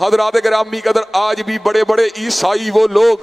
हजरात ग्रामी कदर आज भी बड़े बड़े ईसाई वो लोग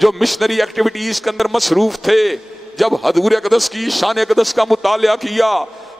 जो मिशनरी एक्टिविटीज़ के अंदर मसरूफ थे, जब हजूर अकदस की, शान अकदस का मुताल किया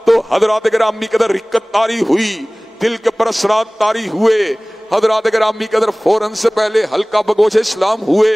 तो हजरात ग्रामी कदर रिक्कत तारी हुई, दिल के पर असरात तारी हुए। हजरात ग्रामी कदर फ़ौरन से पहले हल्का बगोश इस्लाम हुए।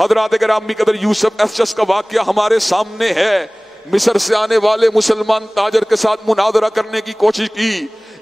हजरात ग्रामी कदर यूसुफ एफचस का वाक्य हमारे सामने है। मिस्र से आने वाले मुसलमान ताजर के साथ मुनादरा करने की कोशिश की।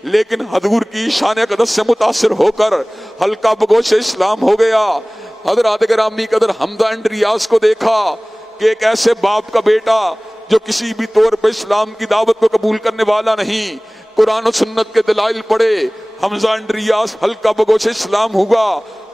लेकिन हजूर की शान कदस से मुतासर होकर हल्का बगोश इस्लाम हो गया। हजरात ग्रामी कदर हमदा एंड रियाज को देखा कि एक ऐसे बाप का बेटा जो किसी भी तौर पर इस्लाम की दावत को कबूल करने वाला नहीं, कुरान और सुन्नत के दलाइल पढ़े, हमजा एंड रियाज हल्का बगोश इस्लाम हुआ,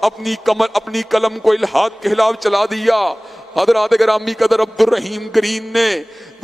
अपनी कमर, अपनी कलम को इलाहाद के खिलाफ चला दिया। हज़रत ग्रामी कदर अब्दुल रहीम ग्रीन ने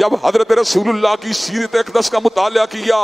जब हज़रत रसूलुल्लाह की सीरत अकदस का मुताला किया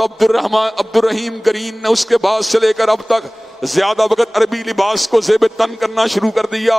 तो अब्दुल रहमान अब्दुल रहीम ग्रीन ने उसके बाद से लेकर अब तक ज़्यादा वक्त अरबी लिबास को जेब तन करना शुरू कर दिया।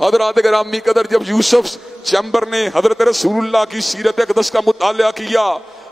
हज़रत ग्रामी कदर जब यूसुफ चैम्बर ने हज़रत रसूलुल्लाह की सीरत अकदस का मुताला किया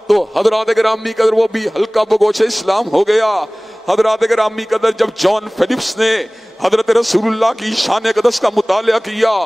तो हज़रत ग्रामी कदर वो भी हल्का बगोश इस्लाम हो गया। हज़रत ग्रामी कदर जब जॉन फिलिप्स ने हज़रत रसूलुल्लाह की शान कदस का मुताल किया,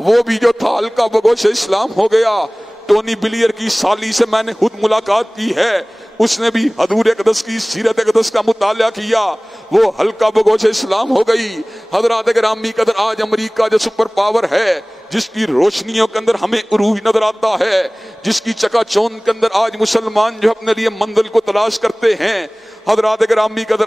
वो भी जो था हल्का बगोश इस्लाम हो गया। टोनी बिलियर की साली से मैंने खुद मुलाकात की है। उसने भी हजूर अकदस की, सीरत अकदस का मुताल किया। वो हल्का बगोश इस्लाम हो गई। हज़रत ग्रामी कदर आज अमेरिका जो सुपर पावर है, जिसकी रोशनियों के अंदर हमें उरूज नज़र आता है, जिसकी चकाचौंध के अंदर आज मुसलमान जो अपने लिए मंजिल को तलाश करते हैं। हजरात ग्रामी कदर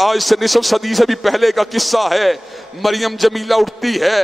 आज से निसफ सदी से भी पहले का किस्सा है। मरियम जमीला उठती है,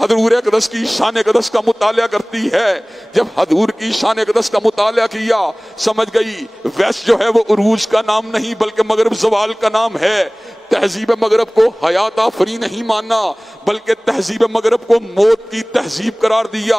हजूर कदस की शान कदस का मुताल करती है। जब हजूर की शान कदस का मुताल किया, समझ गई, वैस जो है वो उरूज का नाम नहीं, बल्कि मगरब जवाल का नाम है। तहजीब मगरब को हयात आफरी नहीं माना बल्कि तहजीब मगरब को मौत की तहजीब करार दिया।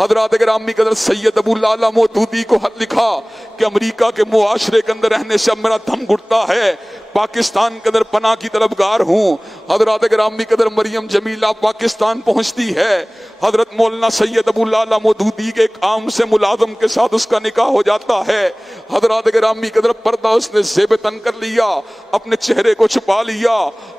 हज़रत ग्रामी कदर सैयद अबूला मोतूदी को हद लिखा कि अमरीका के मुआशरे के अंदर रहने से अब मेरा धम घुटता है। पाकिस्तान के अंदर पना की तलबगार हूँ। हज़रत ग्रामी कदर मरियम जमीला पाकिस्तान पहुँचती है। हज़रत मौलाना सैयद अबूला मोदूदी के एक आम से मुलाजम के साथ उसका निकाह हो जाता है। हज़रत ग्रामी कदर पर्दा उसने जेब तन कर लिया, अपने चेहरे को छुपा लिया,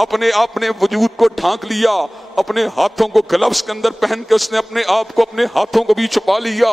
अपने अपने वजूद को ढांक लिया अपने हाथों को ग्लव्स के अंदर पहन के उसने अपने आप को अपने हाथों को भी छुपा लिया।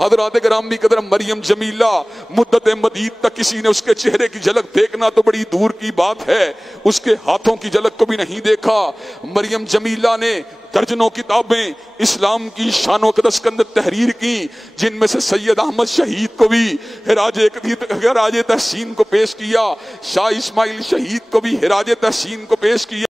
हज़रत ग्रामी कदर मरियम जमीला, मुद्दत मदीद तक किसी ने उसके चेहरे की झलक देखना तो बड़ी दूर की बात है। उसके हाथों की झलक को भी नहीं देखा। मरियम जमीला ने दर्जनों किताबें इस्लाम की शान कदस के अंदर तहरीर की, जिनमें से सैयद अहमद शहीद को भी हिराज हिराज तहसीन को पेश किया। शाह इस्माइल शहीद को भी हिराज तहसीन को पेश किया।